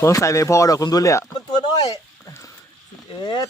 คงใส่ไม่พอดอกคุณดูเลยอะมันตัวน้อยสิบเอ็ด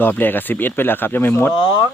รอบแรกกับสิบเอ็ดไปแล้วครับ ยังไม่หมดสอง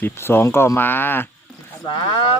สิบสองก็มาสาม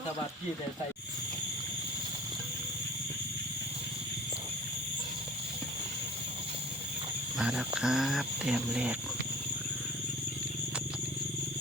มาแล้วครับเต็มแรก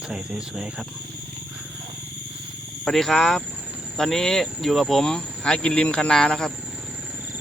ใส่สวยๆครับสวัสดีครับ ตอนนี้อยู่กับผมหากินริมคณานะครับต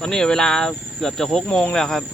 อนนี้เวลาเกือบจะหกโมงแล้วครับ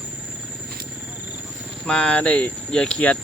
มาได้เยื่อเขียด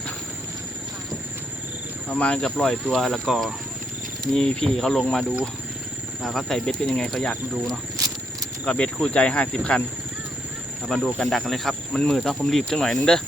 ประมาณเกับร้อยตัวแล้วก็มีพี่เขาลงมาดูว่าเขาใส่เบ็ดเป็นยังไงเขาอยากดูเนาะก็เบ็ดคู่ใจห้าสิบคันเรามาดูกันดักกันเลยครับ มันมืดเนาะผมรีบจังหน่อยนึงเด้อ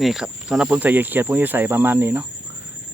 นี่ครับสำหรับผมใส่เยื่อเขียดพวกนี้ใส่ประมาณนี้เนาะ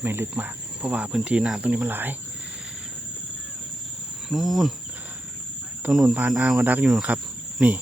ไม่ลึกมาก เพราะว่าพื้นที่น้ำตรงนี้มันหลายนู่นตรงนู่นผ่านอ่าวกับดักอยู่นู่นครับ นี่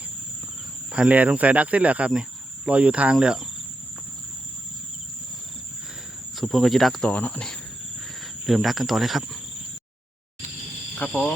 ผ่านแลตรงสายดักเสร็จแล้วครับนี่รออยู่ทางแล้วสุพลก็จะดักต่อเนาะนี่เริ่มดักกันต่อเลยครับ ครับผม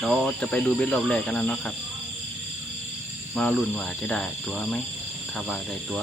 เราจะไปดูเบ็ดรอบแรกกันแล้วเนาะครับ มาลุ่นว่าจะได้ตัวไหมถ้าว่าได้ตัว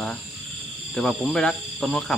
แต่ว่าผมไปรักต้นหัวข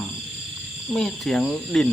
ำไม่เสียงดิ่น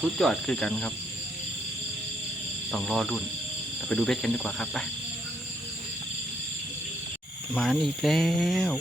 สุดยอดคือกันครับ ต้องรอดุนไปดูเบ็ดกันดีกว่าครับไป มาอีกแล้ว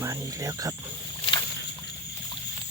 มาอีกแล้วครับ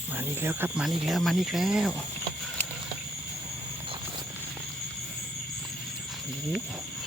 มาอีกแล้วครับมาอีกแล้วมาอีกแล้ว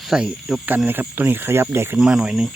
ใส่ยกกันเลยครับ ตัวนี้ขยับใหญ่ขึ้นมาหน่อยนึง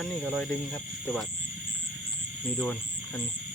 ันนี้ก็ลอยดึงครับแต่ว่ามีโดนคันนี้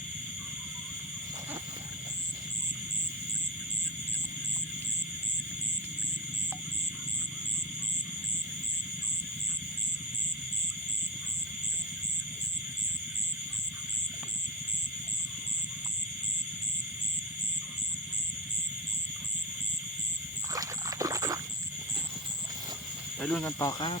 รุ่นกันต่อครับ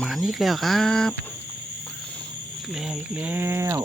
มานี่อีกแล้วครับอีกแล้วอีกแล้ว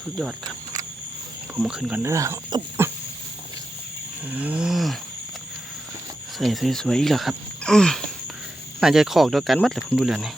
สุดยอดครับ ผมมาขึ้นก่อนเด้ออึ๊บอืมใส่สวยๆอีกแล้วครับอืมน่าจะขอกเดียวกันหมัดเลยผมดูแล้วนี่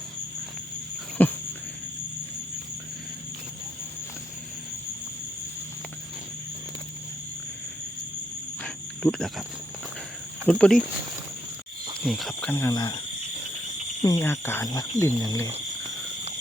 รุดแล้วครับรุดพอดีนี่ครับขั้นข้างหน้ามีอาการว่าดินอย่างเลย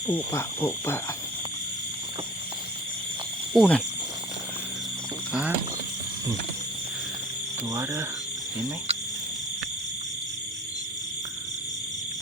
โปะปะโปะปะอู้นั่นครับตัวเด้อเห็นไหม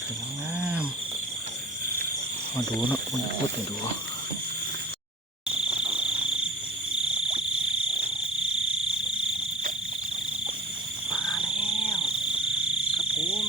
สวยงามมาดูเนาะมันพูดให้ดูแล้วครับผม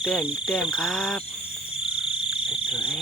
แต้มอีกแต้มครับสวย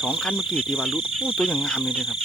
สองคันเมื่อกี้ที่ว่ารุดอู้ตัวอย่างงามเลยนะครับ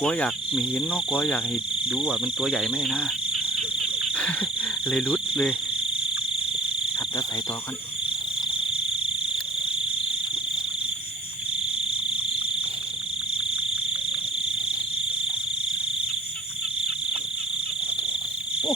กลัวอยากมีเห็นเนาะกลัวอยากให้ดูว่ามันตัวใหญ่ไหมนะ เลยรุดเลยครับแล้วใส่ต่อกัน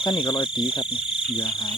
โอ้คันนี้ก็ลอยตีครับเหยื่อหาง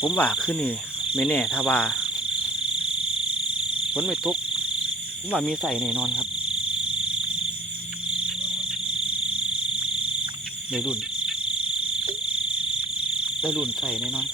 ผมว่าขึ้นนี่ไม่แน่ถ้าว่าฝนไม่ตกผมว่ามีใส่แน่นอนครับ ได้รุ่น ได้รุ่นใส่แน่นอน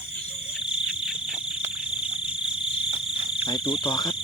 ไปตู้ต่อครับ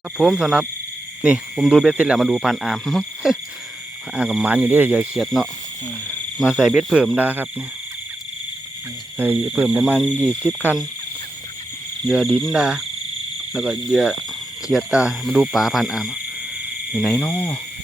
ครับผมสำหรับ นี่ผมดูเบ็ดเสร็จแล้วมาดูพันอามพันอามกับหมันอยู่เด้ใหญ่เขียดเนาะมาใส่เบ็ดเพิ่มได้ครับเนี่ยใส่เพิ่มประมาณยี่สิบคันเหยื่อดินดา แล้วก็เหยื่อเขียดตามาดูป่าพันอามอยู่ไหนเนาะส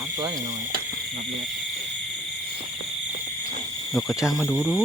ามตัวอย่างน้อยรับเลยเราก็จ้างมาดูดู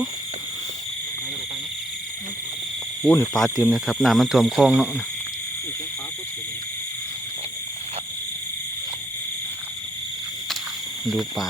โอ้นี่ฟ้าเต็มเลยครับน้ำมันท่วมคลองเนาะดูป่า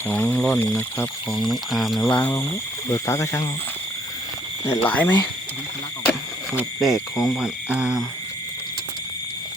ของร่อนนะครับ ของน้องอามนะวางลงเปิดฟ้ากระชังลงได้หลายไหมครับแรกของผ่านอาม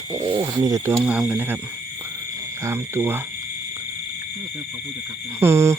โอ้ มีแต่ตัวงามกันนะครับ ตามตัวอืม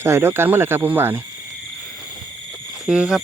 ใส่เดียวกันเมื่อไหร่ครับผมว่านี่คือครับ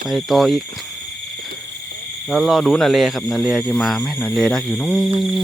ใส่ต่ออีก แล้วรอดูนาเลครับนาเลจะมาไหมนาเลดักอยู่นู่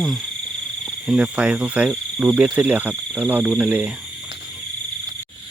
นเห็นแต่ไฟสงสัยดูเบสเสร็จแล้วครับ แล้วรอดูนาเล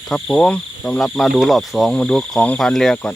ครับผมสำหรับมาดูรอบสองมาดูของพันเรือก่อน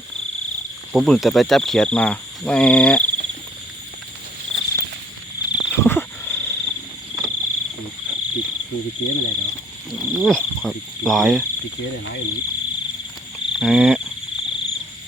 ผมเพิ่งแต่ไปจับเขียดมาแหม ติดคือติดเกี้ยไม่ได้เนาะโอ้ครับหลายติดเกี้ยได้ไหมอันนี้แหม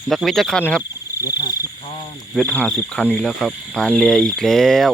ดักวิจักคันครับเด็ดห้าสิบพันเวทห้าสิบคันอีกแล้วครับปานเรียอีกแล้ว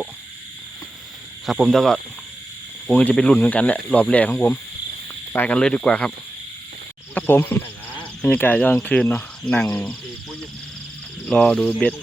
ครับผมแล้วก็ผมก็จะเป็นรุ่นกันแหละรอบแรกของผม ไปกันเลยดีกว่าครับ ครับผมบรรยากาศยามกลางคืนเนาะนั่งรอดูเบ็ด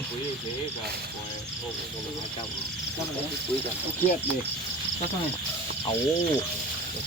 โอเคเลย ก็ต้องเอา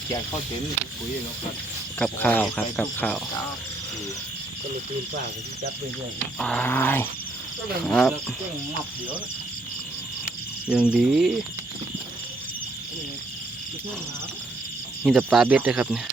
เขียนเข้าถึงปุ๋ยเนาะครับกับข้าวครับกับข้าวก็เลยตื่นฟ้าก็จับไปเรื่อยไปครับเก่งมับเดี๋ยวยังดีนี่แต่ปลาเบ็ดนะครับเนี่ย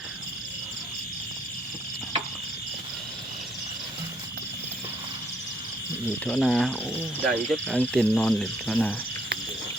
นี่เท่านาโอ้ใหญ่จะกลางเต็นท์นอนเลยเท่านา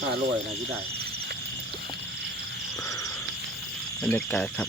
ห้าร้อยนะที่ได้ บรรยากาศครับ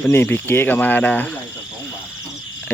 วันนี้พี่เก๋ก็มาด่าไอ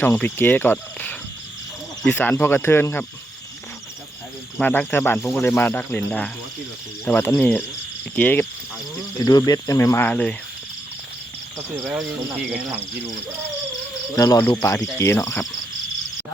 ช่องพี่เก๋ก็อีสานพอกระเทินครับ มาดักเทศบานผมก็เลยมาดักเล่นดาตัวที่ละตัวแต่ว่าตอนนี้พี่เก๋ก็ดูเบ็ดยังไม่มาเลยก็คือแล้วยืนบางหนักทีเลก็ยนถังกิโลแล้วรอดูป่าพี่เก๋เนาะครับ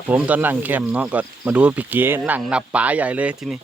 ผมตอนนั่งแคมเนาะก็มาดูพี่เก๋นั่งนับป่าใหญ่เลยที่นี่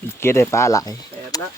พี่เก๋ได้ปลาหลาย ละ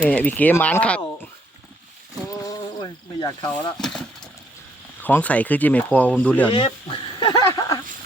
เอ้ยพี่เก๋หมานครับโอ้ยไม่อยากเข้าแล้วของใส่คือจีไม่พอผมดูเรื่องสิบ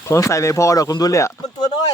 ของใส่ไม่พอดอกผมดูเรื่องมันตัวน้อย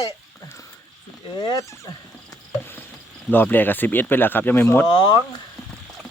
สิบเอ็ดรอบแรกกับสิบเอ็ดไปแล้วครับ ยังไม่หมดสอง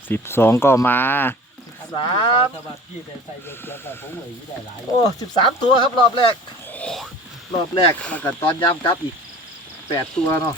สิบสองก็มาสามโอ้สิบสามตัวครับรอบแรก รอบแรกมันก็ตอนย้ำกลับอีกแปดตัวเนาะ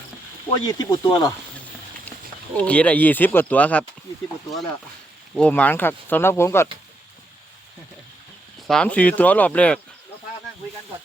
ว่ายี่สิบกว่าตัวเหรอโอ้ เกียร์ได้ยี่สิบกว่าตัวครับยี่สิบกว่าตัวแล้วโอ้หมานครับสำหรับผมก็สามสี่ตัวรอบแรกเราพานั่งคุยกันก่อน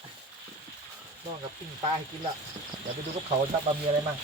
น้องกับปิ้งปลาให้กินละเดี๋ยวไปดูกับเขาจับมามีอะไรมั่ง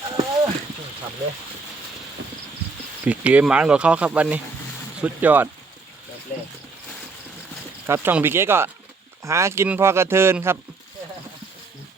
เอ้ยปิ้งทำเลยพี่เก๋หมานกว่าเขาครับวันนี้ สุดยอดรอบแรกครับช่องพี่เก๋ก็หากินพอกระเทินครับ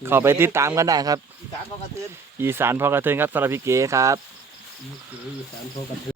เข้าไปติดตามกันได้ครับ อีสานพอกระตือนอีสานพอกระเทินครับสำหรับพี่เก๋ครับอีสานโทรกันเถอะ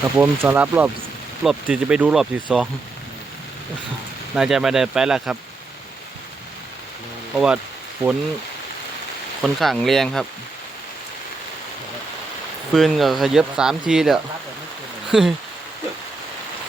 ครับผมสำหรับรอบรอบที่จะไปดูรอบที่สองน่าจะไม่ได้ไปแล้วครับ เพราะว่าฝนค่อนข้างแรงครับฟืนก็ขยับสามทีเดียวรับแบบไม่เกินเลย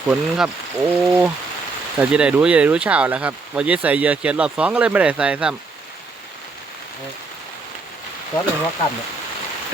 ฝนครับ โอ้แต่จะได้ดูจะได้ดูเช้าแล้วครับว่าจะใส่เหยอะเขียนรอบสองก็เลยไม่ได้ใส่ซ้ ตอนหนึ่งว่ากันเนี่ย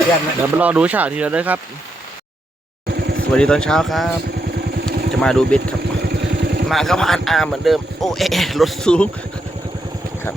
เรียนำเดี๋ยวไปรอดูเช้าทีเดียวเลยครับ สวัสดีตอนเช้าครับ จะมาดูเบ็ดครับ มากับผ่านอาเหมือนเดิม โอ้เอ๊รถสูง ครับ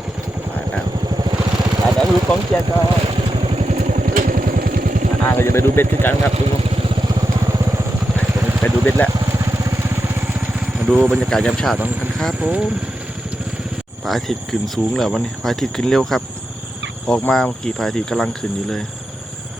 ผ่านอาอาเดี๋ยวดูกองเชียร์ก็อาก็จะไปดูเบ็ดที่กันครับทุกคนไปดูเบ็ดแล้ว มาดูบรรยากาศยามเช้าตอนกันครับผมพระอาทิตย์ขึ้นสูงแล้ววันนี้พระอาทิตย์ขึ้นเร็วครับ ออกมาเมื่อกี้พระอาทิตย์กำลังขึ้นอยู่เลย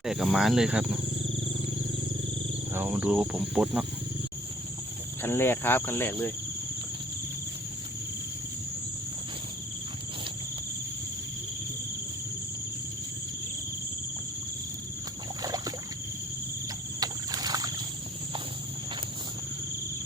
แต่กับม้านเลยครับ เรามาดูผมปลดเนาะคันแรกครับคันแรกเลย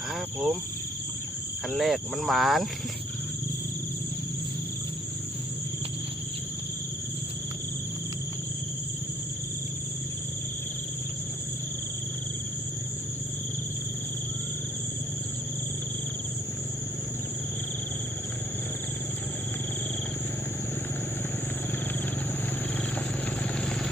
ครับผมคันแรกมันหมาน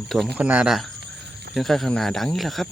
น้ำท่วมขนาด่ะเพียงแค่ข้างหน้าดังนี่แหละครับ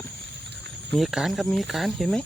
มีอาการครับมีอาการเห็นไหม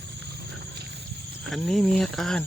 คันนี้มีอาการ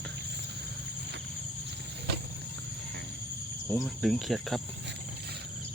โอ้มันดึงเขียดครับ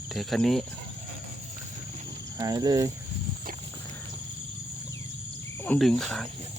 แต่คันนี้ หายเลยมันดึงขาเขียด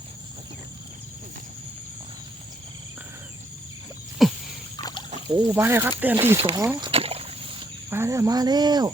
โอ้ มาแล้วครับแต้มที่สอง มาแล้ว มาแล้ว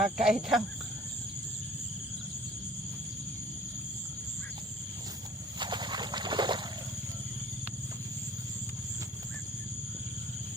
มาไกลจัง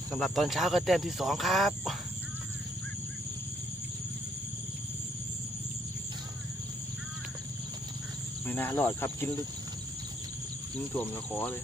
สำหรับตอนเช้าก็แต้มที่สองครับไม่น่ารอดครับกินลึกกินถ่วมจะขอเลย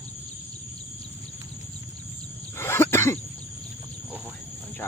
โอ้ยตอนเช้า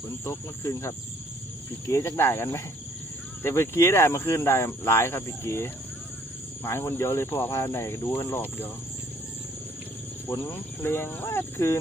ฝนตกเมื่อคืนครับ พี่เก๋จักได้กันไหมแต่พี่เก๋ได้เมาคืนได้หลายครับพี่เก๋หมายคนเดียวเลยเพราะว่าพาไหนดูกันรอบเดียวฝนแรงมากคืน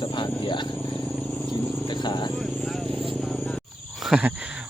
สะพานเดียกินตะขา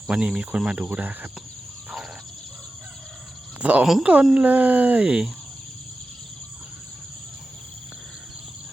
วันนี้มีคนมาดูได้ครับ สองคนเลย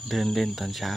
เดินเล่นตอนเช้า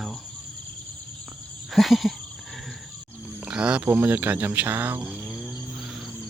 ครับผมบรรยากาศยามเช้า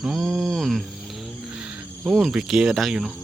นู่น นู่นไปเกียกระดักอยู่นู่น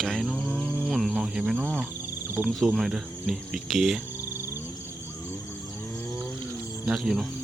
ไกลๆนู่นมองเห็นไหมนาะผมซูมให้เด้อนี่ปีเก๋นักอยู่เนาะ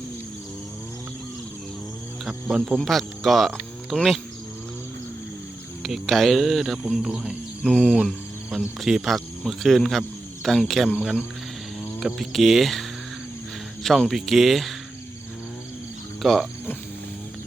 ครับบอลผมพักก็ตรงนี้ไกลๆเด้อเดี๋ยวผมดูให้นู่นวันที่พักเมื่อคืนครับ ตั้งแคมป์กันกับพี่เก๋ช่องพี่เก๋ก็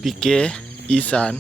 พี่เก๋อีสาน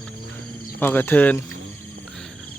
พ่อกระเทิน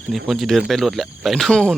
อันนี้ผมจะเดินไปรถแหละไปนู่น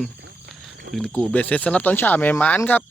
ถึงกูเบสเซ็ตสำหรับตอนเช้าแม่มานครับ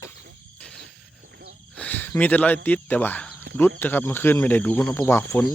มีแต่รอยติดแต่ว่ารุดนะครับเมื่อคืนไม่ได้ดูนะเพราะว่าฝน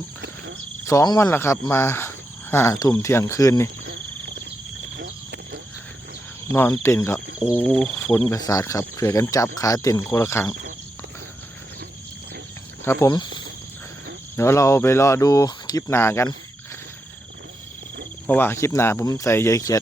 สองวันและครับ มาห้าทุ่มเที่ยงคืนนี่ นอนเต้นก็โอ้ฝนประสาทครับเผื่อกันจับขาเต้นคนละครั้งครับผม เดี๋ยวเราไปรอดูคลิปหนากัน เพราะว่าคลิปหนาผมใส่เยอะเขียด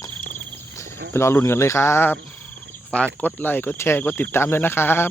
ไปรอลุ้นกันเลยครับ ฝากกดไลค์กดแชร์กดติดตามด้วยนะครับ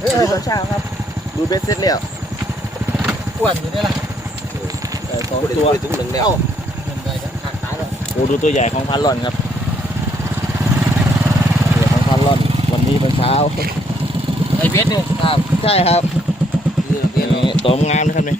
เฮ้ยตอนเช้าครับ ดูเบสเซ็ตแล้วอ้วนอยู่นี่ล่ะ สองตัวถุงหนึ่งแล้วเอ้าเงินไปกันหักขาเลยโอ้ดูตัวใหญ่ของพันหล่อนครับตัวของพันหล่อนวันนี้เป็นเช้าไอเบสเนี่ยครับ ใช่ครับเรื่องนี่เรื่องตัวงามนะครับนี่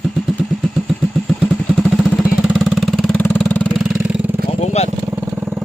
ของผมก่อน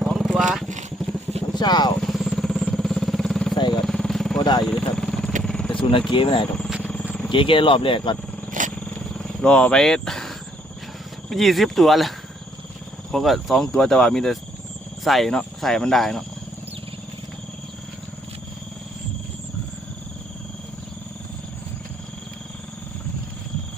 สองตัวน้ำเช้าใส่ก่อนก็ได้อยู่นะครับ แต่ซูนาเกะไม่ได้หรอกเกะเกะรอบแรกก่อนรอไป ยี่สิบตัวเลยผมก็สองตัวแต่ว่ามีแต่ใส่เนาะใส่มันได้เนาะ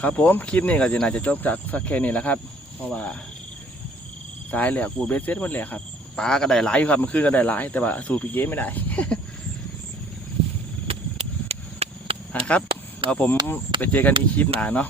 ครับผมคลิปนี้ก็จะน่าจะจบจากสักแค่นี้แล้วครับ เพราะว่าสายแหลกกูเบสเซ็ตหมันแหละครับปลาก็ได้หลายอยู่ครับมันขึ้นก็ได้หลาย แต่ว่าสู้พี่เกไม่ได้นะครับเราผมไปเจอกันอีกคลิปหนาเนาะ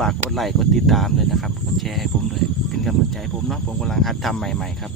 ฝากกดไลค์กดติดตามเลยนะครับกดแชร์ให้ผมด้วยเป็นกำลังใจให้ผมเนาะผมกำลังหัดทำใหม่ๆครับ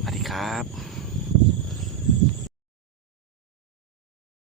สวัสดีครับ